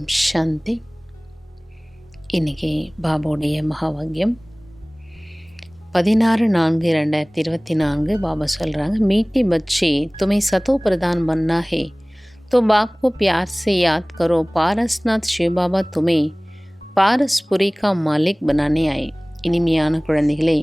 ஓம் சாந்தி இன்னைக்கு பாபாவுடைய மகாவாக்கியம் பதினாறு நான்கு ரெண்டாயிரத்தி இருபத்தி நான்கு பாபா சொல்கிறாங்க मीठी बच्चे तुम्हें सतो प्रदान बनना है तो बाप को प्यार से याद करो पारसनाथ शिव बाबा तुम्हें பாரஸ்புரி கா மாலிக் பனானே ஆய் இனிமையான குழந்தைகளே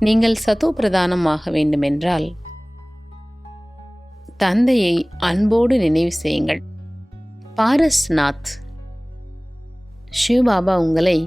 நீங்கள் சதோ பிரதானமாக வேண்டுமென்றால் தந்தையை அன்போடு நினைவு செய்யுங்கள் பாரஸ்நாத் சிவபாபா உங்களை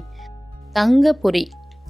தங்கபுரி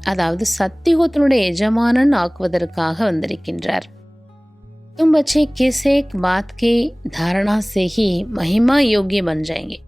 அதாவது சத்தியுகத்தினுடைய எஜமானன் ஆக்குவதற்காக வந்திருக்கின்றார் तुम बच्चे किस एक बात की धारणा से ही महिमा योग्य बन जाएंगे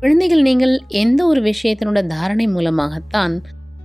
குழந்தைகள் நீங்கள் எந்த ஒரு விஷயத்தினோட தாரணை மூலமாகத்தான்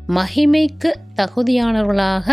மகிமைக்கு தகுதியானவர்களாக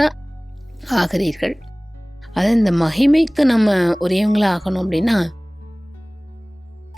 ஆகிறீர்கள் அது இந்த மகிமைக்கு நம்ம உரியவங்களா ஆகணும் அப்படின்னா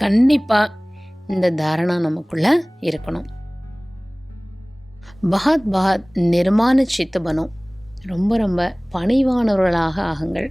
கண்டிப்பாக இந்த தாரணா நமக்குள்ள இருக்கணும். பகத் பகத் நிர்மாண சித்து பனம் ரொம்ப ரொம்ப பணிவானவர்களாக ஆகுங்கள்.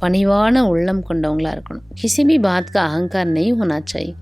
பணிவான உள்ளம் கொண்டவங்களா இருக்கணும். கிசி பி அகங்கார் நெய் ஹோனா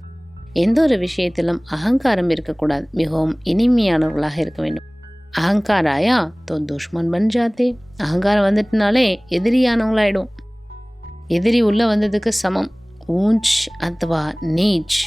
எந்த ஒரு விஷயத்திலும் அகங்காரம் இருக்கக்கூடாது. மிகவும் இனிமையானவர்களாக இருக்க வேண்டும். அகங்கார் ஆயா தோ துஷ்மன் பன் ஜாத்தே. அகங்காரம் வந்துட்டுனாலே எதிரியானவங்களாயிடும். எதிரி உள்ள வந்ததுக்கு சமம். ஊஞ்ச் அத்வா நீச்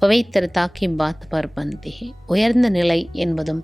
பவைத்திரத்தாக்கி பாத் பர் பந்தி உயர்ந்த நிலை என்பதும்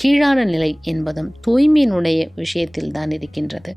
கீழான நிலை என்பதும் தூய்மையினுடைய விஷயத்தில் தான் இருக்கின்றது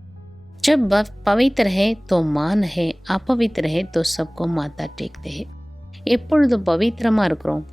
जब पवित्र है तो मान है अपवित्र है तो सबको माता टेकते है எப்பொழுதும் பவித்திரமாக இருக்கிறோம்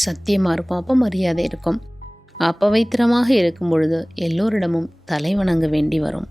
சத்தியமாக இருக்கும் அப்போ மரியாதை இருக்கும் அப்பவித்திரமாக இருக்கும் பொழுது எல்லோரிடமும் தலை வணங்க வேண்டி வரும்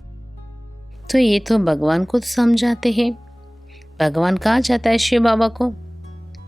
तो ये तो भगवान को समझाते हैं भगवान कहा जाता है शिव बाबा को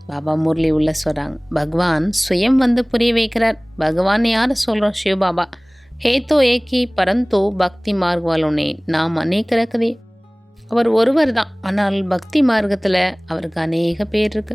பாபா முரளி உள்ள சொல்கிறாங்க பகவான் சுயம் வந்து புரிய வைக்கிறார் பகவான் யார் சொல்கிறோம் சிவ பாபா ஹே தோ ஏகி பரந்தோ பக்தி மார்க் வாலோனே நாம் அநேக ரக்கதே அவர் ஒருவர் தான் ஆனால் பக்தி மார்க்கத்தில் அவருக்கு அநேக பேர் இருக்கு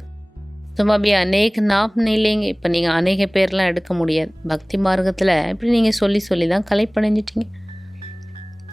சும்மா அப்படி அநேக நாம் இல்லைங்க இப்போ நீங்கள் அநேக பேர்லாம் எடுக்க முடியாது பக்தி மார்க்கத்தில் இப்படி நீங்கள் சொல்லி சொல்லி தான் கலைப்படைஞ்சிட்டீங்க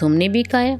தும்னி பீக்காயா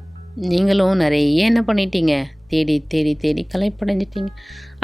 நீங்களும் நிறைய என்ன பண்ணிட்டீங்க தேடி தேடி தேடி கலைப்படைஞ்சிட்டீங்க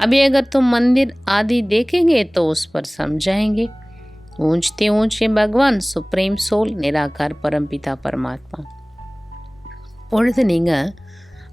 अभी अगर तुम मंदिर आदि देखेंगे तो उस पर समझाएंगे ऊंचते ऊंचे भगवान सुप्रीम सोल निराकार परमपिता परमात्मा பொழுது நீங்கள்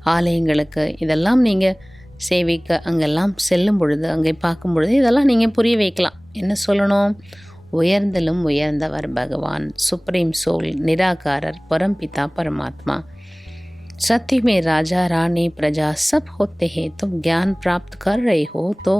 ஆலயங்களுக்கு இதெல்லாம் நீங்கள் சேவிக்க அங்கெல்லாம் செல்லும் பொழுது அங்கே பார்க்கும் பொழுது இதெல்லாம் நீங்கள் புரிய வைக்கலாம் என்ன சொல்லணும் உயர்ந்தலும் உயர்ந்தவர் பகவான் சுப்ரீம் சோல் நிராகாரர் பரம்பிதா பரமாத்மா सत्य में राजा रानी प्रजा सब होते हैं तुम ज्ञान प्राप्त कर रहे हो तो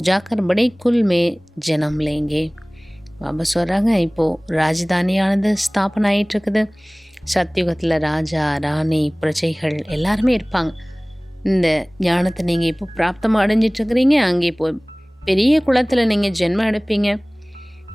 जाकर बड़े कुल में जन्म लेंगे பாபா சொல்கிறாங்க இப்போது ராஜதானியானது ஸ்தாபனம் ஆகிட்டு இருக்குது சத்தியுகத்தில் ராஜா ராணி பிரஜைகள் எல்லாருமே இருப்பாங்க இந்த ஞானத்தை நீங்கள் இப்போ பிராப்தமாக அடைஞ்சிட்ருக்கிறீங்க அங்கே இப்போ பெரிய குளத்தில் நீங்கள் ஜென்மம் எடுப்பீங்க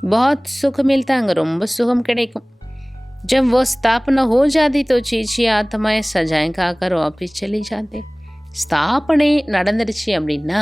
बहुत सुख मिलता அங்கே ரொம்ப சுகம் கிடைக்கும் जब वो स्थापना हो जाती तो चीची आत्माएं सजाएं खाकर वापिस चली जाते ஸ்தாபனை நடந்துருச்சு அப்படின்னா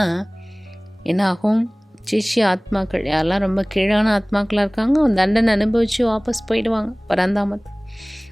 என்ன ஆகும் சிஷி ஆத்மாக்கள் யாரெல்லாம் ரொம்ப கீழான ஆத்மாக்களாக இருக்காங்க அவங்க தண்டனை அனுபவித்து வாபஸ் போயிடுவாங்க பரந்தாமத்து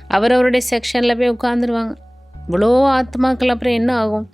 அவரவருடைய செக்ஷனில் போய் உட்காந்துருவாங்க இவ்வளோ ஆத்மாக்கள் அப்புறம் என்ன ஆகும்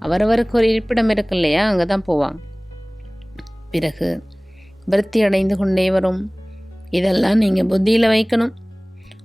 அவரவருக்கு ஒரு இருப்பிடம் இருக்கு இல்லையா அங்கே தான் போவாங்க பிறகு விருத்தி அடைந்து கொண்டே வரும் இதெல்லாம் நீங்கள் புத்தியில் வைக்கணும்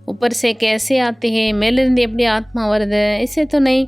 ऊपर से कैसे आते हैं மேலிருந்து எப்படி ஆத்மா வருது ऐसे तो नहीं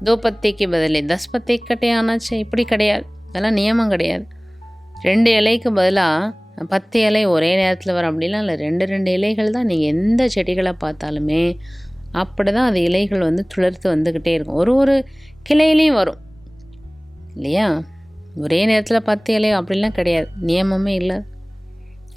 दो पत्ते के बदले दस पत्ते कटे आना चाहिए இப்படி கிடையாது இதெல்லாம் நியமம் கிடையாது ரெண்டு இலைக்கு பதிலாக பத்து இலை ஒரே நேரத்தில் வரும் அப்படிலாம் இல்லை ரெண்டு ரெண்டு இலைகள் தான் நீங்கள் எந்த செடிகளை பார்த்தாலுமே அப்படி தான் அது இலைகள் வந்து துளர்த்து வந்துக்கிட்டே இருக்கும் ஒரு ஒரு கிளையிலையும் வரும் இல்லையா ஒரே நேரத்தில் பத்து இலை அப்படிலாம் கிடையாது நியமமே இல்லை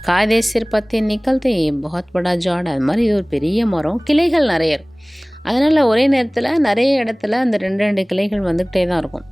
காதே சிறு பத்தி நிக்கல்தே பகத் படா ஜாட் அது மாதிரி இது ஒரு பெரிய மரம் கிளைகள் நிறைய இருக்கும் அதனால் ஒரே நேரத்தில் நிறைய இடத்துல அந்த ரெண்டு ரெண்டு கிளைகள் வந்துக்கிட்டே தான் இருக்கும்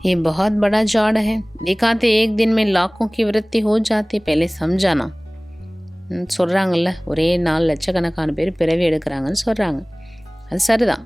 ये बहुत बड़ा झाड़ है दिखाते एक दिन में लाखों की वृत्ति हो जाती पहले समझाना சொல்கிறாங்கல்ல ஒரே நாள் லட்சக்கணக்கான பேர் பிறவி எடுக்கிறாங்கன்னு சொல்கிறாங்க அது சரிதான்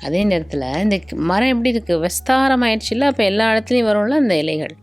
அதே நேரத்தில் இந்த மரம் எப்படி இருக்குது விஸ்தாரம் ஆயிடுச்சுல்ல அப்போ எல்லா இடத்துலையும் வரும்ல அந்த இலைகள்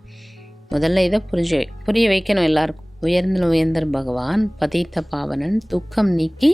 முதல்ல இதை புரிஞ்சு புரிய வைக்கணும் எல்லாருக்கும் உயர்ந்த உயர்ந்தர் பகவான் பதித்த பாவனன் துக்கம் நீக்கி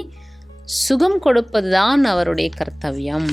சுகம் கொடுப்பதுதான் அவருடைய கர்த்தவியம்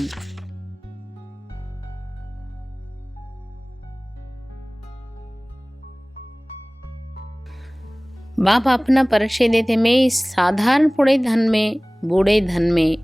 बाप अपना परिचय देते मैं इस साधारण बूढ़े धन में बूढ़े धन में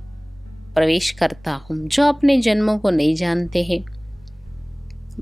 प्रवेश करता हूँ जो अपने जन्मों को नहीं जानते हैं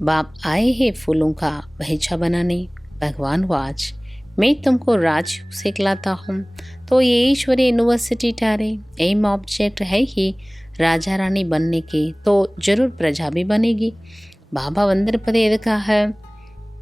बाप आए हैं फूलों का बगीचा बनाने भगवान वो आज मैं तुमको राजयोग सिखलाता हूँ तो ये ईश्वरी यूनिवर्सिटी ठहरे एम ऑब्जेक्ट है ही ராஜா ராணி பண்ணைக்கு தோ ஜரூர் பிரஜா பி பனேகி பாபா வந்திருப்பது எதுக்காக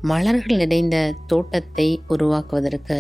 மலர்கள் நிறைந்த தோட்டத்தை உருவாக்குவதற்கு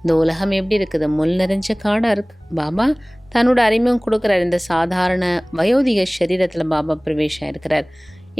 இந்த உலகம் எப்படி இருக்குது முள் நிறைஞ்ச காடாக இருக்கு பாபா தன்னோட அறிமுகம் கொடுக்குறார் இந்த சாதாரண வயோதிக சரீரத்தில் பாபா பிரவேசம் இருக்கிறார்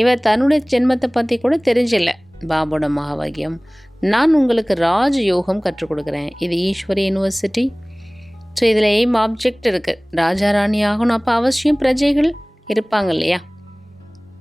இவர் தன்னுடைய ஜென்மத்தை பற்றி கூட தெரிஞ்சில்லை. பாபோட மகாபாகியம். நான் உங்களுக்கு ராஜ் யோகம் கற்றுக் கொடுக்குறேன். இது ஈஸ்வரி யூனிவர்சிட்டி. ஸோ இதில் எய்ம் ஆப்ஜெக்ட் இருக்குது ராஜா ராணி ஆகணும். அப்போ அவசியம் பிரஜைகள் இருப்பாங்க இல்லையா?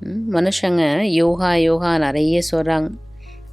ம், மனுஷங்க யோகா யோகா நிறைய சொல்கிறாங்க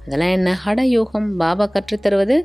அதெல்லாம் என்ன? ஹட யோகம். பாபா கற்றுத்தருவது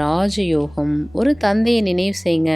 ராஜ யோகம். ஒரு தந்தையை நினைவு செய்யுங்க.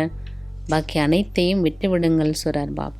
பாக்கி அனைத்தையும் விட்டு விடுங்கள் சொல்கிறார் பாபா.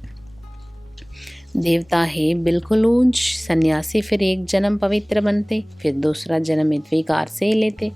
देवता है बिल्कुल ऊंच सन्यासी फिर एक जन्म पवित्र बनते फिर दूसरा जन्म इत्विकार से ही लेते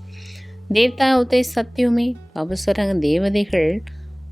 தேவதா உத்தை சத்தியமே பாபு சொல்கிறாங்க தேவதைகள்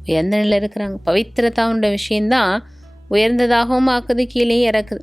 உயர்ந்த நிலையில் இருக்கிறாங்க பவித்திரதாவுன்ற விஷயந்தான் உயர்ந்ததாகவும் ஆக்குது கீழே இறக்குது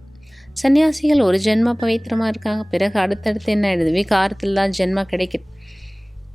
சன்னியாசிகள் ஒரு ஜென்ம பவித்திரமாக இருக்காங்க பிறகு அடுத்தடுத்து என்ன ஆயிடுது விகாரத்தில் தான் ஜென்மம் கிடைக்குது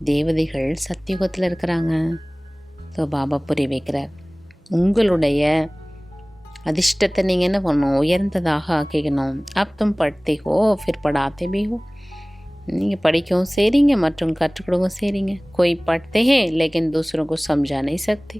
தேவதைகள் சத்தியுகத்தில் இருக்கிறாங்க ஸோ பாபா புரிய வைக்கிறார் உங்களுடைய அதிர்ஷ்டத்தை நீங்கள் என்ன பண்ணணும்? உயர்ந்ததாக ஆக்கிக்கணும். அப் தும் படுத்தி ஃபிர் படாத்தே பி நீங்கள் படிக்கவும் சரிங்க மற்றும் கற்றுக் கொடுக்கவும் கொய் படுத்தே ஹே லேக்கின் தூசரும் சம்ஜா நை சக்தி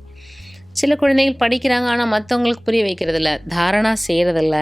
சில குழந்தைகள் படிக்கிறாங்க ஆனால் மற்றவங்களுக்கு புரிய வைக்கிறதில்ல தாரணா செய்கிறதில்ல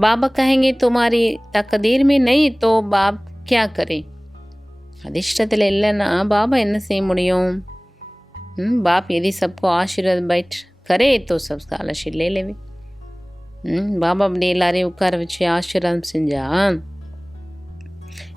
பாபா கஹெங்கே துமாரி தக்கதீர்மே நை தோ பாப் கியா கரே. அதிர்ஷ்டத்தில் இல்லைன்னா பாபா என்ன செய்ய முடியும்? பாப் எதி சப்கோ ஆசீர்வாத் பைட் கரே तो சப் स्कॉलरशिप ले ம் பாபா அப்படி எல்லாரையும் உட்கார வச்சு ஆசீர்வாதம் செஞ்சா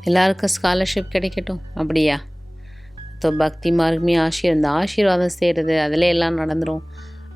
எல்லாருக்கும் ஸ்காலர்ஷிப் கிடைக்கட்டும் அப்படியா ஸோ பக்தி மார்க்கமே ஆசீர் அந்த ஆசீர்வாதம் செய்கிறது அதில் எல்லாம் நடந்துடும்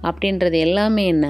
அப்படின்றது எல்லாமே என்ன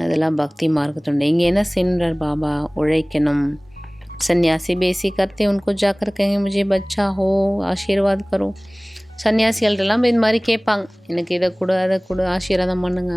அதெல்லாம் பக்தி மார்க்கத்துண்டு இங்கே என்ன செய்யறார் பாபா உழைக்கணும் சன்னியாசி பேசி करते उनको जाकर कहेंगे मुझे बच्चा हो ஆசீர்வாத் करो சன்னியாசிகள்ட்டெல்லாம் இது மாதிரி கேட்பாங்க எனக்கு இதை கொடு அதை கொடு ஆசீர்வாதம் பண்ணுங்க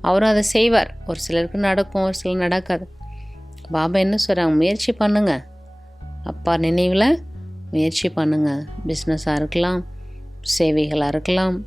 அவரும் அதை செய்வார். ஒரு சிலருக்கு நடக்கும் ஒரு சிலர் நடக்காது. பாபா என்ன சொல்கிறாங்க முயற்சி பண்ணுங்க. அப்பா நினைவில் முயற்சி பண்ணுங்க. பிஸ்னஸாக இருக்கலாம் சேவைகளாக இருக்கலாம்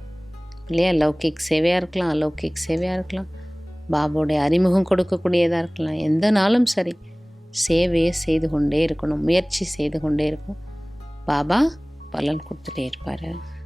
இல்லையா? லௌகிக் சேவையாக இருக்கலாம் அலௌகிக் சேவையாக இருக்கலாம். பாபாவுடைய அறிமுகம் கொடுக்கக்கூடியதாக இருக்கலாம். எந்த நாளும் சரி. சேவையை செய்து கொண்டே இருக்கணும். முயற்சி செய்து கொண்டே இருக்கும் பாபா பலன் கொடுத்துட்டே இருப்பார்.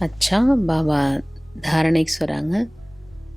அச்சா பாபா தாரணைக்கு சொல்கிறாங்க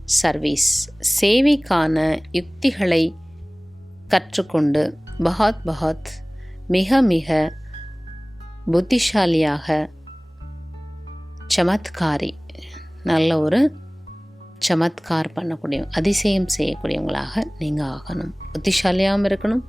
சர்வீஸ். சேவைக்கான யுக்திகளை கற்றுக்கொண்டு பகாத் பகாத் மிக மிக புத்திசாலியாக சமத்காரி நல்ல ஒரு சமத்கார் பண்ணக்கூடிய அதிசயம் செய்யக்கூடியவங்களாக நீங்கள் ஆகணும். புத்திசாலியாகவும் இருக்கணும்.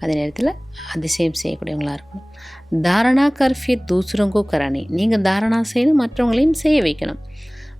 அதே நேரத்தில் அதிசயம் செய்யக்கூடியவங்களாக இருக்கணும். தாரணா கர்ஃபியர் தூசுரங்கோ கரானே. நீங்கள் தாரணா செய்யணும் மற்றவங்களையும் செய்ய வைக்கணும்.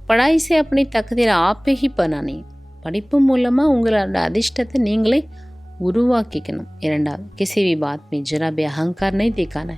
படாய் அப்படி தகுதியில் ஆப்பேகி பண்ணானே படிப்பு மூலமாக உங்களோட அதிர்ஷ்டத்தை நீங்களே உருவாக்கிக்கணும். இரண்டாவது கிசிவி பாத்மி பாத் மே தீக்கான.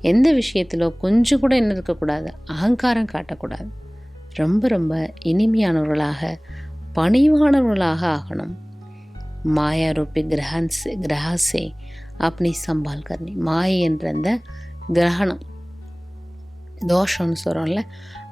எந்த விஷயத்திலோ கொஞ்சம் கூட என்ன இருக்கக்கூடாது அகங்காரம் காட்டக்கூடாது. ரொம்ப ரொம்ப இனிமையானவர்களாக பணிவானவர்களாக ஆகணும். மாயா ரூபி கிரகன் से- கிரக से अपनी संभाल करनी மாயை என்ற அந்த கிரகணம் தோஷம்னு சொல்கிறோம்ல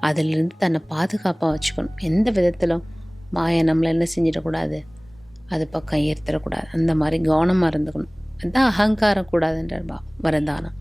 அதிலிருந்து தன்னை பாதுகாப்பாக வச்சுக்கணும் எந்த விதத்திலும் மாயை நம்மளை என்ன செஞ்சிடக்கூடாது அது பக்கம் ஈர்த்திடக்கூடாது அந்த மாதிரி கவனமாக இருந்துக்கணும் அதுதான் அகங்காரம் கூடாதுன்றார் பா வரதானம்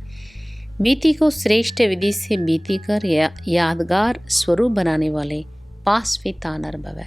बीती को श्रेष्ठ विधि से बीती कर या, यादगार स्वरूप बनाने वाले पास भी தான் அனுபவ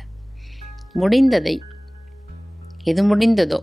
முடிந்ததை எது முடிந்ததோ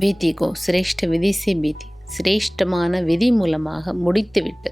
பீத்திகோ சிரேஷ்ட விதி சி பீதி சிரேஷ்டமான விதி மூலமாக முடித்துவிட்டு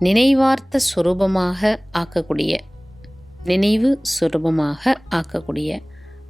நினைவார்த்த சுரூபமாக ஆக்கக்கூடிய நினைவு சுரூபமாக ஆக்கக்கூடிய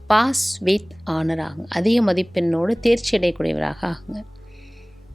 பாஸ் வித் ஆனர் ஆகுங்க அதிக மதிப்பெண்ணோடு தேர்ச்சி அடையக்கூடியவராக ஆகுங்க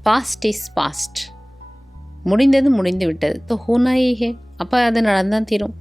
பாஸ்ட் இஸ் பாஸ்ட் முடிந்தது முடிந்து விட்டது तो होना ही है அப்போ அது நடந்தான் தீரும்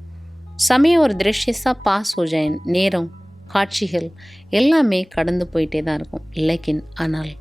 சமயம் ஒரு திருஷ்யஸாக பாஸ் हो जाए நேரம் காட்சிகள் எல்லாமே கடந்து போயிட்டே தான் இருக்கும். லேக்கின் ஆனால்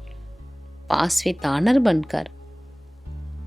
பாஸ்வித் தானர் பன்கார்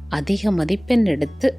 அதிக மதிப்பெண் எடுத்து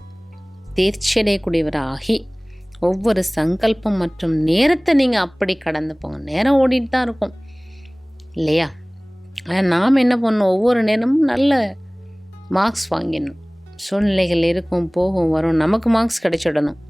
தேர்ச்சியடையக்கூடியவராகி ஒவ்வொரு சங்கல்பம் மற்றும் நேரத்தை நீங்கள் அப்படி கடந்து போங்க. நேரம் ஓடிட்டு தான் இருக்கும். இல்லையா? ஆனால் நாம் என்ன பண்ணணும்? ஒவ்வொரு நேரமும் நல்ல மார்க்ஸ் வாங்கிடணும். சூழ்நிலைகள் இருக்கும் போகும் வரும். நமக்கு மார்க்ஸ் கிடைச்சிடணும்.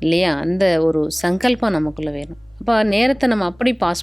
இல்லையா? அந்த ஒரு சங்கல்பம் நமக்குள்ளே வேணும். அப்போ நேரத்தை நம்ம அப்படி பாஸ்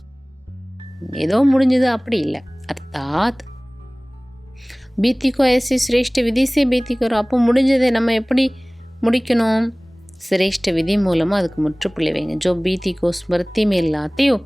ஏதோ முடிஞ்சது அப்படி இல்லை. அர்த்தாத் பீத்திக்கோ ऐसी சிரேஷ்ட விதி சே பீத்திக்கோ அப்போ முடிஞ்சதை நம்ம எப்படி முடிக்கணும்? சிரேஷ்ட விதி மூலமாக அதுக்கு முற்றுப்புள்ளி வைங்க. ஜோ பீத்திக்கோ ஸ்மிருதி எல்லாத்தையும்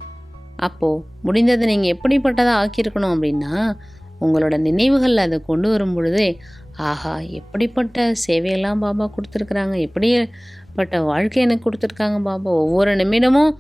அப்போது முடிந்ததை நீங்கள் எப்படிப்பட்டதாக ஆக்கியிருக்கணும் அப்படின்னா உங்களோட நினைவுகளில் அதை கொண்டு வரும் பொழுதே ஆஹா எப்படிப்பட்ட சேவையெல்லாம் பாபா கொடுத்துருக்குறாங்க எப்படிப்பட்ட வாழ்க்கை எனக்கு கொடுத்துருக்காங்க பாபா. ஒவ்வொரு நிமிடமும்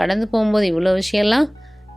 கடந்து போகும்போது இவ்வளோ விஷயம்லாம்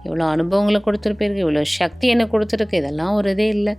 இவ்வளோ அனுபவங்களை கொடுத்துருப்பிருக்கு இவ்வளோ சக்தி எனக்கு கொடுத்துருக்கு இதெல்லாம் ஒரு இதே இல்லை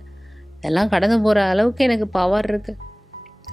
இதெல்லாம் கடந்து போகிற அளவுக்கு எனக்கு பவர் இருக்குது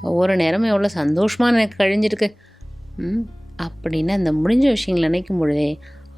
ஒவ்வொரு நேரமும் எவ்வளோ சந்தோஷமாக எனக்கு கழிஞ்சிருக்கு ம் அப்படின்னு அந்த முடிஞ்ச விஷயங்கள் நினைக்கும் பொழுதே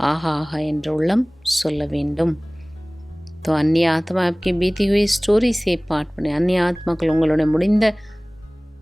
ஆஹா ஆஹா என்ற உள்ளம் சொல்ல வேண்டும் तो अन्य आत्मा आपकी बीती हुई ஸ்டோரி சே பாட் பண்ணி அந்நிய ஆத்மாக்கள் உங்களுடைய முடிந்த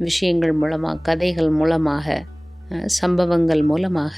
விஷயங்கள் மூலமாக கதைகள் மூலமாக அஹ், சம்பவங்கள் மூலமாக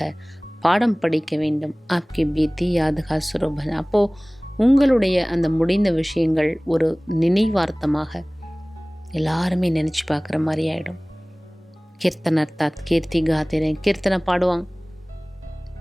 பாடம் படிக்க வேண்டும். ஆப்கி பீத்தி யாதுகா சுரூபன். அப்போது உங்களுடைய அந்த முடிந்த விஷயங்கள் ஒரு நினைவார்த்தமாக எல்லாருமே நினச்சி பார்க்குற மாதிரி ஆகிடும் கீர்த்தனர்த்தாத் கீர்த்தி காத்திரன் கீர்த்தனை பாடுவாங்க.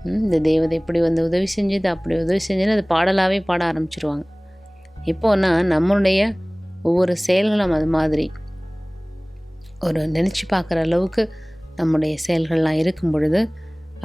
இந்த தேவதை இப்படி வந்து உதவி செஞ்சது அப்படி உதவி செஞ்சது அது பாடலாகவே பாட ஆரம்பிச்சிருவாங்க. இப்போன்னா நம்மளுடைய ஒவ்வொரு செயல்களும் அது மாதிரி. ஒரு நினச்சி பார்க்குற அளவுக்கு நம்முடைய செயல்கள்லாம் இருக்கும் பொழுது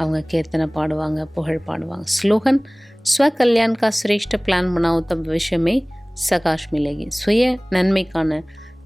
அவங்க கீர்த்தனை பாடுவாங்க புகழ் பாடுவாங்க. ஸ்லோகன் ஸ்வ கல்யாண் கா சிரேஷ்ட பிளான் பண்ணாவோ விஷயமே சகாஷ் மிலகி சுய நன்மைக்கான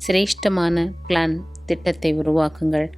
சிரேஷ்டமான பிளான் திட்டத்தை உருவாக்குங்கள்.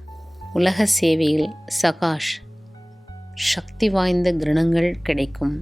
உலக சேவையில் சகாஷ் சக்தி வாய்ந்த கிரணங்கள் கிடைக்கும்.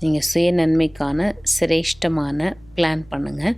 நீங்கள் சுய நன்மைக்கான சிரேஷ்டமான பிளான் பண்ணுங்கள்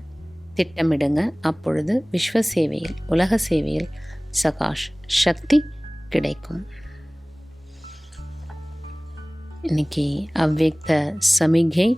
திட்டமிடுங்க. அப்பொழுது விஸ்வ சேவையில் உலக சேவையில் சகாஷ் சக்தி கிடைக்கும். இன்னைக்கு அவ்வக்த சமிகை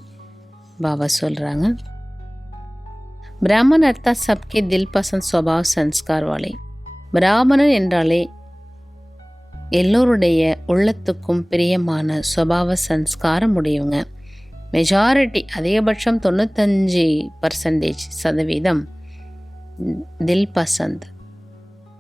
பாபா சொல்கிறாங்க பிராமன் அர்த்தா சப்கே தில் பசந்த் சுவாவ் சன்ஸ்கார் வாலே பிராமணன் என்றாலே எல்லோருடைய உள்ளத்துக்கும் பிரியமான சுபாவ சன்ஸ்காரம் உடையவங்க. மெஜாரிட்டி அதிகபட்சம் தொண்ணூத்தஞ்சு பர்சன்டேஜ் சதவீதம் தில் பசந்த்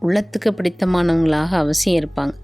உள்ளத்துக்கு பிடித்தமானவங்களாக அவசியம் இருப்பாங்க.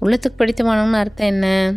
உள்ளத்துக்கு பிடித்தமானவங்கன்னு அர்த்தம் என்ன?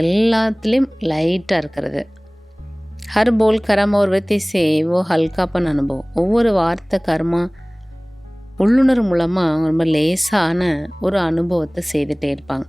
எல்லாத்துலேயும் லைட்டாக இருக்கிறது. ஹர் போல் கரம் ஒரு வித்தி சேவோ ஹல்காப்பன் அனுபவம். ஒவ்வொரு வார்த்தை கர்மா உள்ளுணர்வு மூலமாக ரொம்ப லேசான ஒரு அனுபவத்தை செய்துகிட்டே இருப்பாங்க.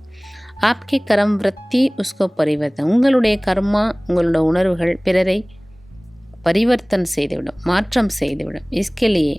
ஆப்கே கரம் விரத்தி உஸ்கோ பரிவர்த்தன். உங்களுடைய கர்மா உங்களோட உணர்வுகள் பிறரை பரிவர்த்தன் செய்துவிடும் மாற்றம் செய்துவிடும். இஸ்கெலியே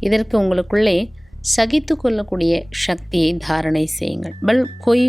இதற்கு உங்களுக்குள்ளே சகித்து கொள்ளக்கூடிய சக்தியை தாரணை செய்யுங்கள். பல் கொய்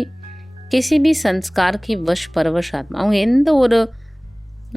கிசிபி சன்ஸ்கார் கி வஷ் பரவஷ் ஆத்மா அவங்க எந்த ஒரு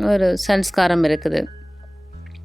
ஒரு சன்ஸ்காரம் இருக்குது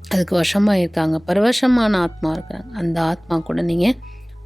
அதுக்கு வசமாக இருக்காங்க பரவசமான ஆத்மா இருக்கிறாங்க அந்த ஆத்மா கூட நீங்கள்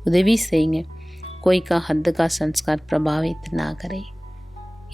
உதவி செய்யுங்க கோய்க்கா ஹத்துக்கா சன்ஸ்கார் பிரபாவித் நாகரை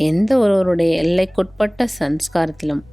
எந்த ஒருவருடைய எல்லைக்குட்பட்ட சன்ஸ்காரத்திலும்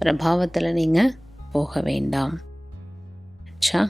பிரபாவத்தில் நீங்கள் போக வேண்டாம் அச்சா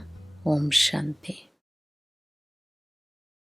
ஓம் சாந்தி